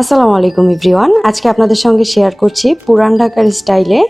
আসসালামু আলাইকুম, এভরিওয়ান। আজকে আপনাদের সঙ্গে শেয়ার করছি পুরান ঢাকার স্টাইলে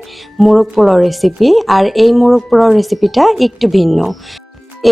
মোরগ পোলাও রেসিপি, আর এই মোরগ পোলাও রেসিপিটা একটু ভিন্ন।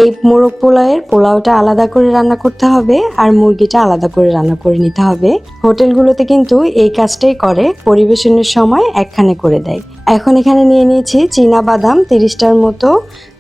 এই মোরগ পোলাওয়ের পোলাওটা আলাদা করে রান্না করতে হবে, আর মুরগিটা আলাদা করে রান্না করে নিতে হবে। হোটেলগুলোতে কিন্তু এই কাজটাই করে, পরিবেশনের সময় একখানে করে দেয়। এখন এখানে নিয়ে নিয়েছি চীনা বাদাম তিরিশটার মতো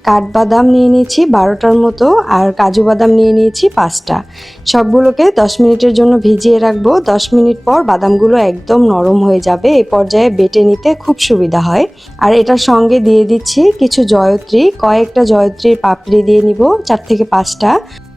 কাঠবাদাম নিয়ে নিয়েছি বারোটার মতো আর কাজু বাদাম নিয়ে নিয়েছি পাঁচটা। সবগুলোকে দশ মিনিটের জন্য ভিজিয়ে রাখব। দশ মিনিট পর বাদামগুলো একদম নরম হয়ে যাবে। এ পর্যায়ে বেটে নিতে খুব সুবিধা হয়। আর এটার সঙ্গে দিয়ে দিচ্ছি কিছু জয়ত্রী। কয়েকটা জয়ত্রীর পাপড়ি দিয়ে নিব, চার থেকে পাঁচটা।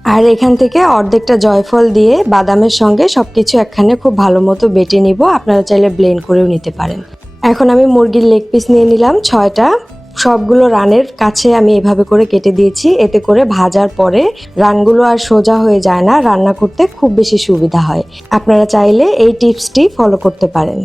আর এখান থেকে অর্ধেকটা জয়ফল দিয়ে বাদামের সঙ্গে সবকিছু একখানে খুব ভালো মতো বেটে নিব। আপনারা চাইলে ব্লেন্ড করেও নিতে পারেন। এখন আমি মুরগির লেগ পিস নিয়ে নিলাম, ছয়টা। সবগুলো রানের কাছে আমি এভাবে করে কেটে দিয়েছি, এতে করে ভাজার পরে রানগুলো আর সোজা হয়ে যায় না, রান্না করতে খুব বেশি সুবিধা হয়। আপনারা চাইলে এই টিপসটি ফলো করতে পারেন।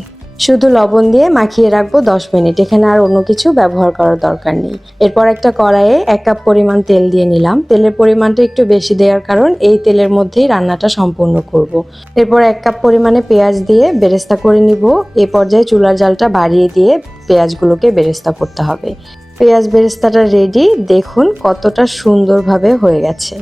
শুধু লবণ দিয়ে মাখিয়ে রাখব দশ মিনিট। এখানে আর অন্য কিছু ব্যবহার করার দরকার নেই। এরপর একটা কড়াইয়ে এক কাপ পরিমাণ তেল দিয়ে নিলাম। তেলের পরিমাণটা একটু বেশি দেওয়ার কারণ এই তেলের মধ্যেই রান্নাটা সম্পূর্ণ করব। এরপর এক কাপ পরিমাণে পেঁয়াজ দিয়ে বেরেস্তা করে নিব। এ পর্যায়ে চুলার জালটা বাড়িয়ে দিয়ে পেঁয়াজগুলোকে বেরেস্তা করতে হবে। পেঁয়াজ বেরেস্তাটা রেডি দেখুন কতটা সুন্দরভাবে হয়ে গেছে।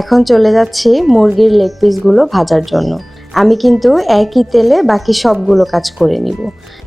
এখন চলে যাচ্ছি মুরগির লেগ পিসগুলো ভাজার জন্য। আমি কিন্তু একই তেলে বাকি সবগুলো কাজ করে নিব।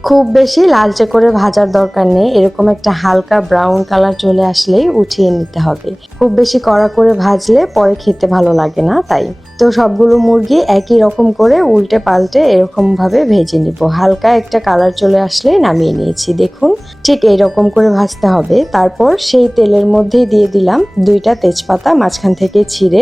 খুব বেশি লালচে করে ভাজার দরকার নেই, এরকম একটা হালকা ব্রাউন কালার চলে আসলেই উঠিয়ে নিতে হবে। খুব বেশি কড়া করে ভাজলে পরে খেতে ভালো লাগে না, তাই। তো সবগুলো মুরগি একই রকম করে উল্টে পাল্টে এরকম ভাবে ভেজে নিব। হালকা একটা কালার চলে আসলে নামিয়ে নিয়েছি, দেখুন। ঠিক এইরকম করে ভাজতে হবে। তারপর সেই তেলের মধ্যেই দিয়ে দিলাম দুইটা তেজপাতা, মাঝখান থেকে ছিঁড়ে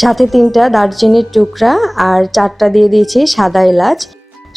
সাথে তিনটা দারচিনির টুকরা আর চারটা দিয়ে দিয়েছি সাদা এলাচ।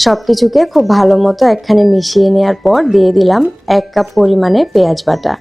সব কিছুকে খুব ভালো মতো একখানে মিশিয়ে নেওয়ার পর দিয়ে দিলাম এক কাপ পরিমাণে পেঁয়াজ বাটা।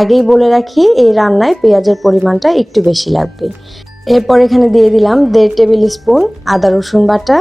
আগেই বলে রাখি, এই রান্নায় পেঁয়াজের পরিমাণটা একটু বেশি লাগবে। এরপর এখানে দিয়ে দিলাম দেড় টেবিল স্পুন আদা রসুন বাটা।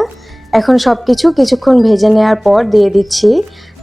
এখন সব কিছু কিছুক্ষণ ভেজে নেওয়ার পর দিয়ে দিচ্ছি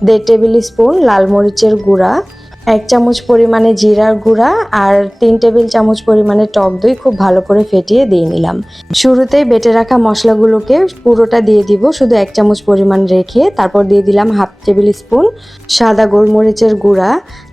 দেড় টেবিল স্পুন লাল মরিচের গুঁড়া। এক চামচ পরিমাণে জিরার গুঁড়া আর তিন টেবিল চামচ পরিমাণে টক দই খুব ভালো করে ফেটিয়ে দিয়ে নিলাম। শুরুতেই বেটে রাখা মশলাগুলোকে পুরোটা দিয়ে দিব, শুধু এক চামচ পরিমাণ রেখে তারপর দিয়ে দিলাম হাফ টেবিল স্পুন সাদা গোলমরিচের গুঁড়া,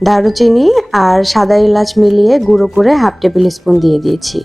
দারুচিনি আর সাদা এলাচ মিলিয়ে গুঁড়ো করে হাফ টেবিল স্পুন দিয়ে দিয়েছি।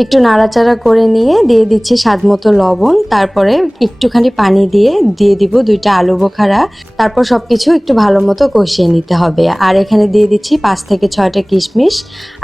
একটু নাড়াচাড়া করে নিয়ে দিয়ে দিচ্ছি স্বাদ মতো লবণ। তারপরে একটুখানি পানি দিয়ে দিয়ে দিব দুইটা আলু বোখারা। তারপর সব কিছু একটু ভালো মতো কষিয়ে নিতে হবে। আর এখানে দিয়ে দিচ্ছি পাঁচ থেকে ছয়টা কিশমিশ।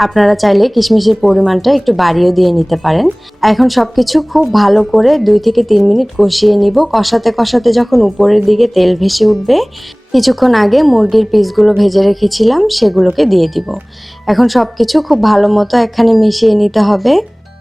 আপনারা চাইলে কিশমিশের পরিমাণটা একটু বাড়িয়েও দিয়ে নিতে পারেন। এখন সব কিছু খুব ভালো করে দুই থেকে তিন মিনিট কষিয়ে নিব। কষাতে কষাতে যখন উপরের দিকে তেল ভেসে উঠবে, কিছুক্ষণ আগে মুরগির পিসগুলো ভেজে রেখেছিলাম, সেগুলোকে দিয়ে দিব। এখন সব কিছু খুব ভালো মতো এখানে মিশিয়ে নিতে হবে।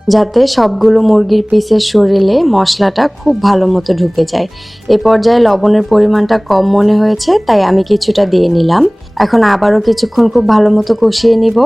যাতে সবগুলো মুরগির পিসের শরীরে মশলাটা খুব ভালো মতো ঢুকে যায়। এ পর্যায়ে লবণের পরিমাণটা কম মনে হয়েছে, তাই আমি কিছুটা দিয়ে নিলাম। এখন আবারও কিছুক্ষণ খুব ভালো মতো কষিয়ে নিব।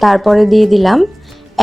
তারপরে দিয়ে দিলাম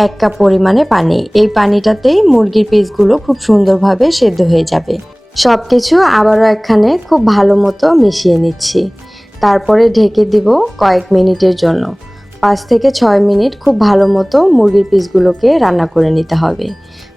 এক কাপ পরিমাণে পানি। এই পানিটাতেই মুরগির পিসগুলো খুব সুন্দরভাবে সেদ্ধ হয়ে যাবে। সব কিছু আবারও এখানে খুব ভালো মতো মিশিয়ে নিচ্ছি। তারপরে ঢেকে দিব কয়েক মিনিটের জন্য। পাঁচ থেকে ছয় মিনিট খুব ভালো মতো মুরগির পিসগুলোকে রান্না করে নিতে হবে।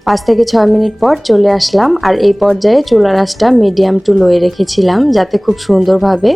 পাঁচ থেকে ছয় মিনিট পর চলে আসলাম আর এই পর্যায়ে চুলা রাসটা মিডিয়াম টু লোয়ে রেখেছিলাম যাতে খুব সুন্দরভাবে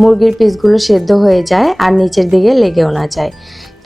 মুরগির পিসগুলো সেদ্ধ হয়ে যায় আর নিচের দিকে লেগেও না যায়।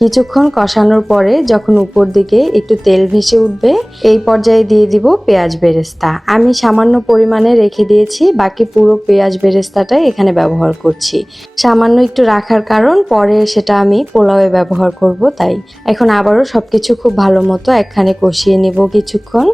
কিছুক্ষণ কষানোর পরে যখন উপর দিকে একটু তেল ভেসে উঠবে, এই পর্যায়ে দিয়ে দিব পেঁয়াজ বেরেস্তা। আমি সামান্য পরিমাণে রেখে দিয়েছি, বাকি পুরো পেঁয়াজ বেরেস্তাটাই এখানে ব্যবহার করছি। সামান্য একটু রাখার কারণ, পরে সেটা আমি পোলাওয়ে ব্যবহার করব, তাই। এখন আবারও সব কিছু খুব ভালো মতো একখানে কষিয়ে নেব কিছুক্ষণ।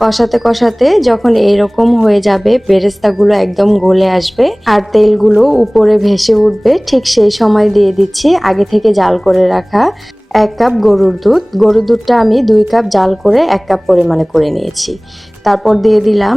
কষাতে কষাতে যখন এইরকম হয়ে যাবে, বেরেস্তাগুলো একদম গলে আসবে আর তেলগুলো উপরে ভেসে উঠবে, ঠিক সেই সময় দিয়ে দিচ্ছি আগে থেকে জাল করে রাখা এক কাপ গরুর দুধ। গরুর দুধটা আমি দুই কাপ জাল করে এক কাপ পরিমাণে করে নিয়েছি। তারপর দিয়ে দিলাম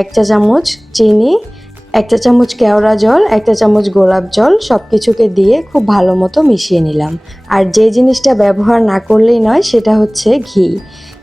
এক চা চামচ চিনি, এক চা চামচ কেওড়া জল, এক চা চামচ গোলাপ জল সব কিছুকে দিয়ে খুব ভালো মতো মিশিয়ে নিলাম। আর যে জিনিসটা ব্যবহার না করলেই নয়, সেটা হচ্ছে ঘি।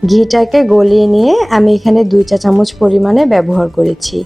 ঘিটাকে গলিয়ে নিয়ে আমি এখানে দুই চা চামচ পরিমাণে ব্যবহার করেছি।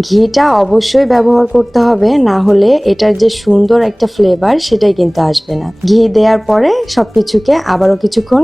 ঘিটা অবশ্যই ব্যবহার করতে হবে, না হলে এটার যে সুন্দর একটা ফ্লেভার সেটাই কিন্তু আসবে না। ঘি দেওয়ার পরে সব কিছুকে আবারও কিছুক্ষণ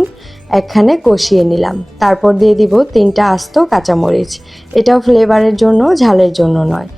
একখানে কষিয়ে নিলাম। তারপর দিয়ে দিব তিনটা আস্ত কাঁচামরিচ। এটাও ফ্লেভারের জন্য, ঝালের জন্য নয়।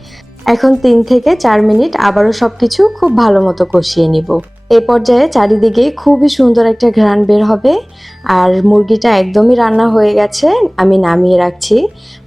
এখন তিন থেকে চার মিনিট আবারও সব কিছু খুব ভালো মতো কষিয়ে নিব। এ পর্যায়ে চারিদিকে খুবই সুন্দর একটা ঘ্রাণ বের হবে। আর মুরগিটা একদমই রান্না হয়ে গেছে, আমি নামিয়ে রাখছি।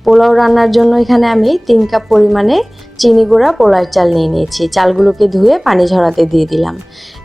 পোলাও রান্নার জন্য এখানে আমি তিন কাপ পরিমাণে চিনি গুঁড়া পোলার চাল নিয়ে নিয়েছি। চালগুলোকে ধুয়ে পানি ঝরাতে দিয়ে দিলাম।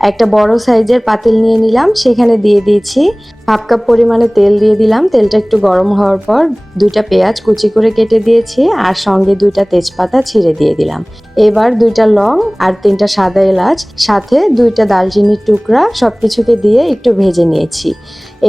একটা বড় সাইজের পাতিল নিয়ে নিলাম, সেখানে দিয়ে দিয়েছি হাফ কাপ পরিমাণে তেল দিয়ে দিলাম। তেলটা একটু গরম হওয়ার পর দুইটা পেঁয়াজ কুচি করে কেটে দিয়েছি, আর সঙ্গে দুইটা তেজপাতা ছিঁড়ে দিয়ে দিলাম। এবার দুইটা লং আর তিনটা সাদা এলাচ, সাথে দুইটা দালচিনির টুকরা সব কিছুকে দিয়ে একটু ভেজে নিয়েছি।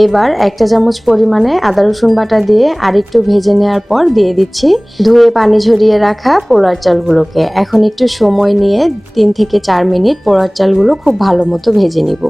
এবার একটা চামচ পরিমাণে আদা রসুন বাটা দিয়ে আর একটু ভেজে নেওয়ার পর দিয়ে দিচ্ছি। ধুয়ে পানি ঝরিয়ে রাখা পোলার চালগুলোকে। এখন একটু সময় নিয়ে তিন থেকে চার মিনিট পোলার চালগুলো খুব ভালো মতো ভেজে নিব।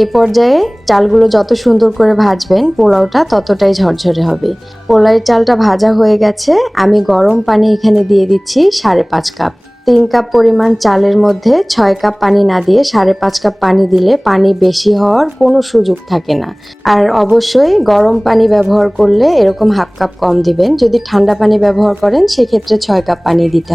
এ পর্যায়ে চালগুলো যত সুন্দর করে ভাজবেন, পোলাওটা ততটাই ঝরঝরে হবে। পোলাওয়ের চালটা ভাজা হয়ে গেছে। আমি গরম পানি এখানে দিয়ে দিচ্ছি সাড়ে পাঁচ কাপ। তিন কাপ পরিমাণ চালের মধ্যে ছয় কাপ পানি না দিয়ে সাড়ে পাঁচ কাপ পানি দিলে পানি বেশি হওয়ার কোনো সুযোগ থাকে না। আর অবশ্যই গরম পানি ব্যবহার করলে এরকম হাফ কাপ কম দিবেন। যদি ঠান্ডা পানি ব্যবহার করেন, সেক্ষেত্রে ছয় কাপ পানি দিতে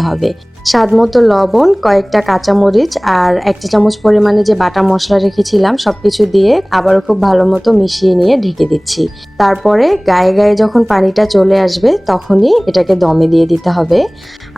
হবে। স্বাদ মতো লবণ, কয়েকটা কাঁচামরিচ আর এক চা চামচ পরিমাণে যে বাটা মশলা রেখেছিলাম সব কিছু দিয়ে আবারও খুব ভালো মতো মিশিয়ে নিয়ে ঢেকে দিচ্ছি। তারপরে গায়ে গায়ে যখন পানিটা চলে আসবে, তখনই এটাকে দমে দিয়ে দিতে হবে।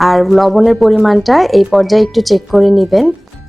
আর লবণের পরিমাণটা এই পর্যায়ে একটু চেক করে নেবেন।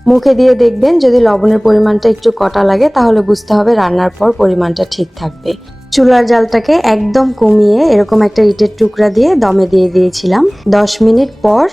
মুখে দিয়ে দেখবেন যদি লবণের পরিমাণটা একটু কটা লাগে, তাহলে বুঝতে হবে রান্নার পর পরিমাণটা ঠিক থাকবে। চুলার জালটাকে একদম কমিয়ে এরকম একটা ইটের টুকরা দিয়ে দমে দিয়ে দিয়েছিলাম। দশ মিনিট পর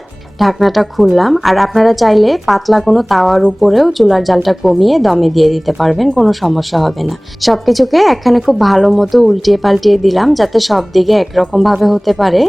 ঢাকনাটা খুললাম, আর আপনারা চাইলে পাতলা কোনো তাওয়ার উপরেও চুলার জালটা কমিয়ে দমে দিয়ে দিতে পারবেন, কোনো সমস্যা হবে না। সব কিছুকে এখানে খুব ভালো মতো উল্টিয়ে পাল্টিয়ে দিলাম, যাতে সব দিকে একরকমভাবে হতে পারে।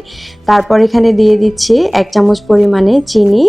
তারপর এখানে দিয়ে দিচ্ছি এক চামচ পরিমাণে চিনি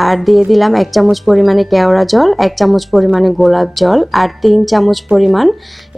আর দিয়ে দিলাম এক চামচ পরিমাণে কেওড়া জল, এক চামচ পরিমাণে গোলাপ জল আর তিন চামচ পরিমাণ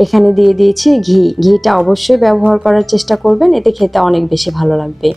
এখানে দিয়ে দিয়েছি ঘি। ঘিটা অবশ্যই ব্যবহার করার চেষ্টা করবেন, এতে খেতে অনেক বেশি ভালো লাগবে।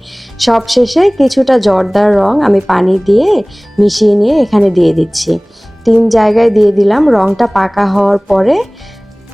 সব শেষে কিছুটা জর্দার রং আমি পানি দিয়ে মিশিয়ে নিয়ে এখানে দিয়ে দিচ্ছি। তিন জায়গায় দিয়ে দিলাম, রংটা পাকা হওয়ার পরে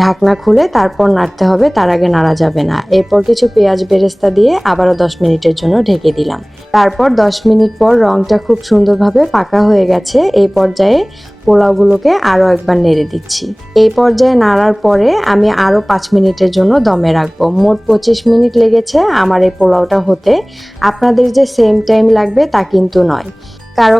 ঢাকনা খুলে তারপর নাড়তে হবে, তার আগে নাড়া যাবে না। এরপর কিছু পেঁয়াজ বেরেস্তা দিয়ে আবারও দশ মিনিটের জন্য ঢেকে দিলাম। তারপর দশ মিনিট পর রংটা খুব সুন্দরভাবে পাকা হয়ে গেছে। এই পর্যায়ে পোলাওগুলোকে আরও একবার নেড়ে দিচ্ছি। এই পর্যায়ে নাড়ার পরে আমি আরও পাঁচ মিনিটের জন্য দমে রাখব। মোট পঁচিশ মিনিট লেগেছে আমার এই পোলাওটা হতে। আপনাদের যে সেম টাইম লাগবে তা কিন্তু নয়। কারও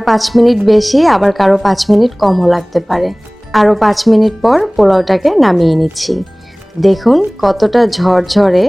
পাঁচ মিনিট বেশি, আবার কারও পাঁচ মিনিট কমও লাগতে পারে। আরও পাঁচ মিনিট পর পোলাওটাকে নামিয়ে নিচ্ছি। দেখুন কতটা ঝরঝরে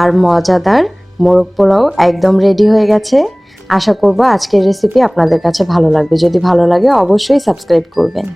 আর মজাদার মোরগ পোলাও একদম রেডি হয়ে গেছে। আশা করব আজকের রেসিপি আপনাদের কাছে ভালো লাগবে। যদি ভালো লাগে অবশ্যই সাবস্ক্রাইব করবেন।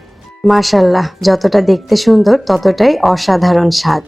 মাশাল্লাহ যতটা দেখতে সুন্দর ততটাই অসাধারণ স্বাদ।